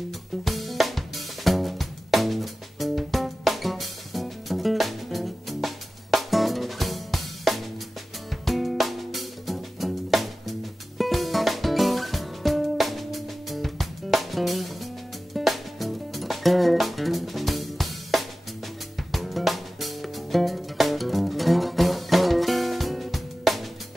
Mm-hmm.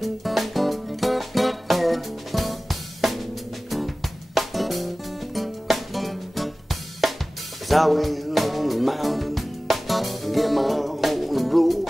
Cause I went on the mountain and get my own blow.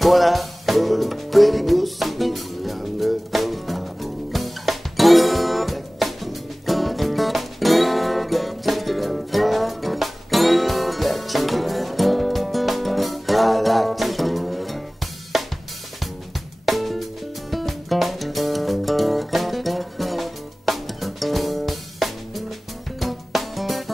But I heard a pretty good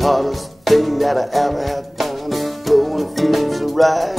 hardest thing that I ever have done is blowing the fields of ride.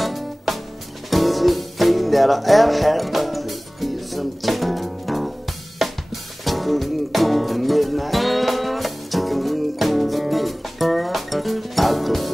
Thing that I ever had done is eating some chicken. Chicken cold at midnight, chicken cold at day. I could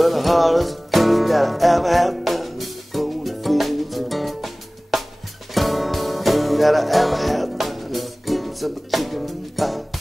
Well, the hardest thing that I ever had done was grown to feel Thing that I ever had done is getting some chicken pie.